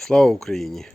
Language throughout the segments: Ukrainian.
Слава Україні!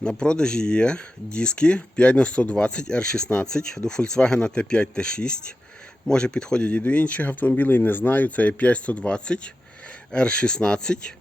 На продажі є диски 5 на 120 R16 до Volkswagen T5 T6. Може підходять і до інших автомобілів, не знаю. Це є 5120 R16.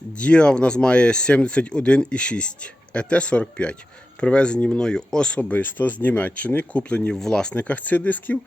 Діа в нас має 71,6 ET45. Привезені мною особисто з Німеччини, куплені в власниках цих дисків.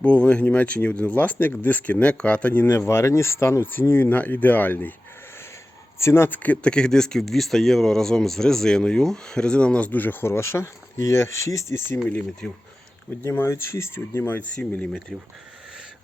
Бо в них в Німеччині один власник, диски не катані, не варені, стан оцінюю на ідеальний. Ціна таких дисків 200 євро разом з резиною. Резина у нас дуже хороша. Є 6 і 7 мм. Одні мають 6, одні мають 7 мм.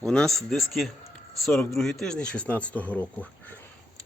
У нас диски 42 тиждень 16 року.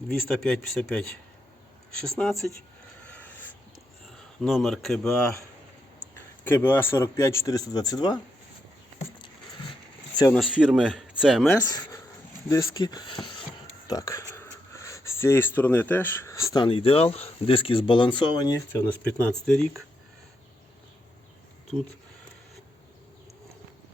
205 55 16. Номер КБА КБА 45 422. Це у нас фірми CMS диски. Так. З цієї сторони теж стан ідеал. Диски збалансовані. Це у нас 15 рік. Тут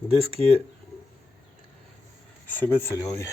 диски семицельові.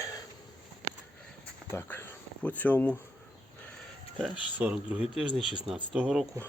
Так, по цьому теж 42 тиждень 16 року.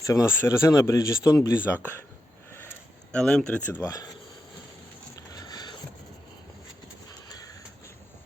Це в нас резина Bridgestone Blizzak LM32.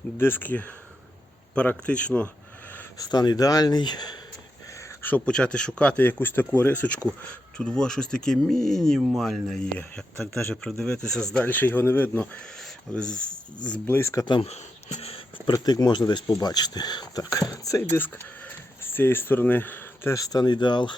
Диски практично стан ідеальний. Якщо почати шукати якусь таку рисочку, тут во щось таке мінімальне є. Як так навіть придивитися, здалі його не видно, але зблизька там впритик можна десь побачити. Так, цей диск з цієї сторони теж стан ідеал.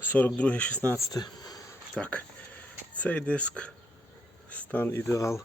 42 16. Так, цей диск стан ідеал.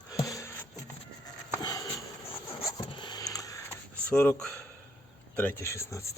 43 16.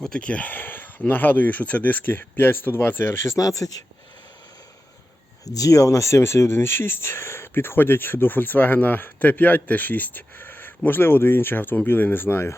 Отаке. Нагадую, що це диски 5120 R16. Діа у нас 71,6. Підходять до Volkswagen T5, T6. Можливо, до інших автомобілів не знаю.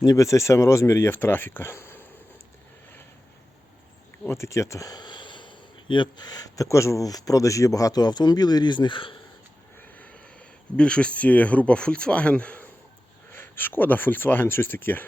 Ніби цей самий розмір є в трафіка. Отаке то. Є, також в продажі є багато автомобілів різних. Більшості група Volkswagen. Шкода, Volkswagen, щось таке.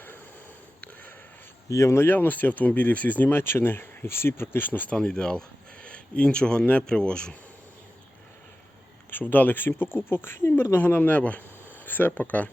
Є в наявності автомобілі всі з Німеччини і всі практично стан ідеал. Іншого не привожу. Щоб вдалих всім покупок і мирного нам неба. Все, пока.